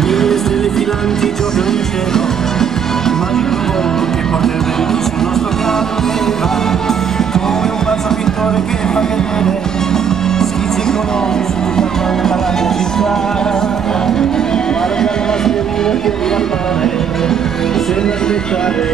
brillanti gioca in cielo, magico volo che porta il vento sul nostro carro come un pazzo pittore che fa vedere schizzi economici su tutta quanta la città. Guarda la mascherina che arriva al mare, sembra aspettare